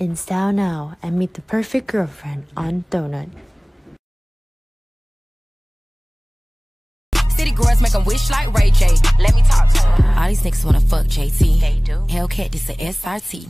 In style now and meet the perfect girlfriend on Donut. City girls make 'em wish like Ray J. Let me talk to 'em. All these niggas wanna fuck JT. They do. Hellcat, this a SRT.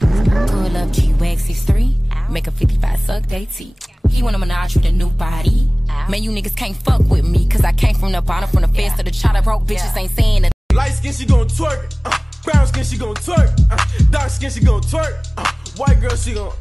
Pull up G-Wag 63. Make a 55 suck they teeth. He wanna menage with a new body. Man, you niggas can't fuck with me. Cause I came from the bottom, from the fence to the chopper. Broke bitches ain't saying a Light skin, she gon' twerk. Uh, brown skin, she gon' twerk. Uh, dark skin, she gon' twerk. Uh, white girl, she gon'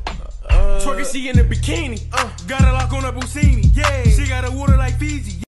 uh, twerk. She in a bikini. Uh, got a lock on a Busini. Yeah, she got a water like Fiji.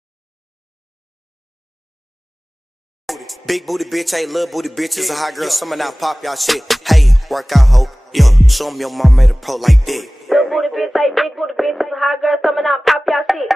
Big booty bitch, hey, little booty bitches, a hot girl, summer now pop y'all shit. Hey, work out, hoe. Yeah, show 'em your mom made a pro like that. Little booty bitch, like big booty bitch, hot girl, summer now, pop y'all shit.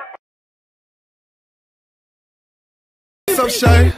What's up, Shay?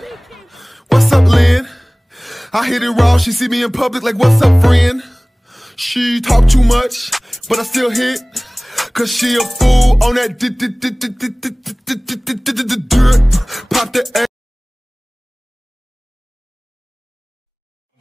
What's up, Lynn? I hit it raw, she see me in public like, what's up, friend? She talk too much, but I still hit. Cause she a fool on that dirt. Pop the A.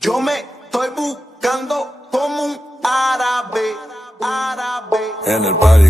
Yo me estoy buscando como un árabe, árabe. En el party.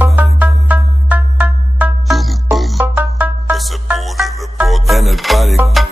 En el party.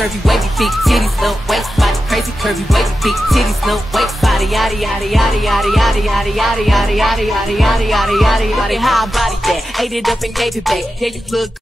Curvy wavy big titties, little waist body. Crazy curvy wavy big titties, little waist body. Yada yada yada yada yada yada yada yada yada yada yada yada yada yada. How I body that? Ate it up and gave it back. Yeah, you look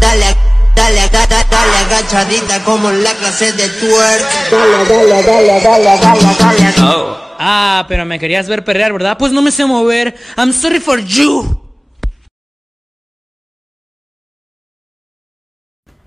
Dale, dale, dale, dale, agachadita como en la clase de twerk. Ah, pero me querías ver perrear, ¿verdad? Pues no me sé mover. I'm sorry for you.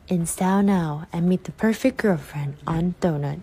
In style now and meet the perfect girlfriend on Donut.